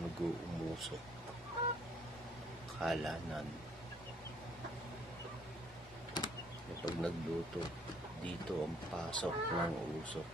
mag-uumusok. Kalanan. Kapag nagluto, dito ang pasok ng usok.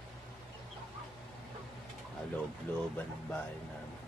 Aloob-looban ng bahay namin.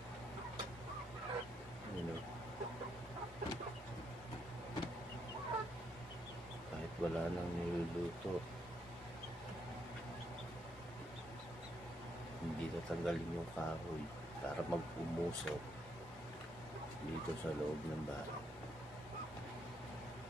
You know, kahit wala nang niluluto, hindi tatanggalin yung kahoy para mag-umusok dito sa loob ng bahay.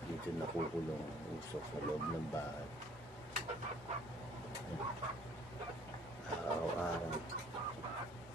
Dito nakukulong usok sa loob ng bahay. Araw-araw,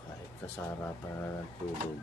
kahit sa harapan na ng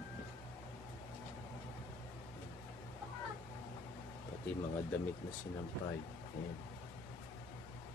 pati mga damit na sinampay, ayan,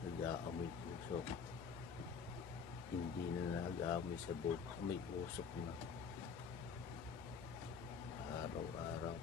nag-aamoy usok hindi na nag-aamoy sa boat, may usok na. Araw-araw.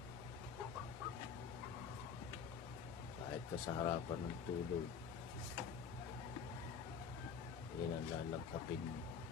Kahit ka sa harapan ng tulog, yan ang lalagkapin mo.